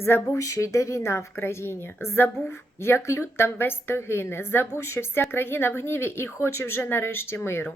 Забув, що йде війна в країні, забув, як люд там весь той гине, забув, що вся країна в гніві і хоче вже нарешті миру.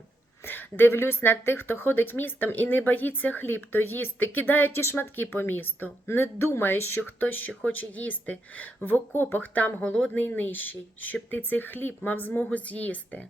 Дивлюсь на тих, хто ходить містом і не боїться хліб то їсти, кидає ті шматки по місту, не думає, що хтось ще хоче їсти. В окопах там голодний нижчий, щоб ти цей хліб мав змогу з'їсти.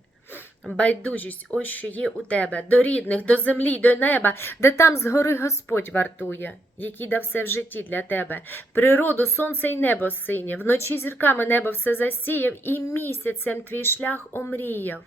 Байдужість, ось що є у тебе, до рідних, до землі, до неба, де там згори Господь вартує, який дав все в житті для тебе. Природу, сонце й небо синє, вночі зірками небо все засіяв, і місяцем твій шлях омріяв.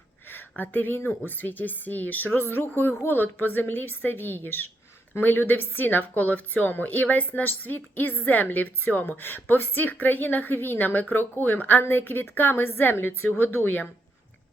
А ти війну у світі сієш, розруху й голод по землі все вієш. Ми люди всі навколо в цьому, і весь наш світ і землі в цьому. По всіх країнах війнами крокуєм, а не квітками землю цю годуєм.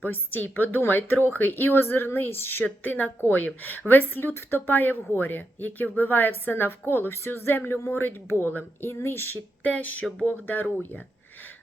Постій, подумай трохи і озирнись, що ти накоїв. Весь люд втопає в горі, який вбиває все навколо, всю землю морить болем і нищить те, що Бог дарує.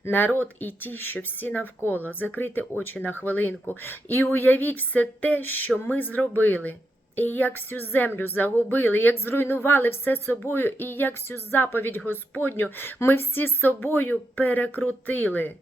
Народ і ті, що всі навколо, закрийте очі на хвилинку і уявіть все те, що ми зробили. І як всю землю загубили, як зруйнували все собою, і як всю заповідь Господню ми всі собою перекрутили.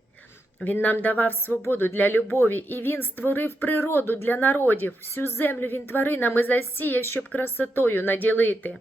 Він нам давав свободу для любові, і він створив природу для народів. Всю землю він тваринами засіяв, щоб красотою наділити.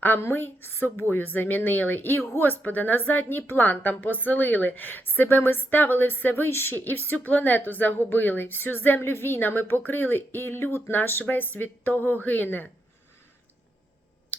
А ми собою замінили, і Господа на задній план там поселили. Себе ми ставили все вище і всю планету загубили, всю землю війнами покрили, і люд наш весь від того гине.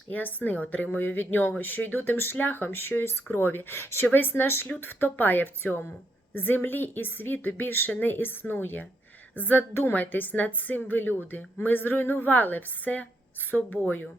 Я сни отримую від нього, що йду тим шляхом, що із крові, що весь наш люд втопає в цьому. Землі і світу більше не існує. Задумайтесь над цим ви, люди. Ми зруйнували все собою.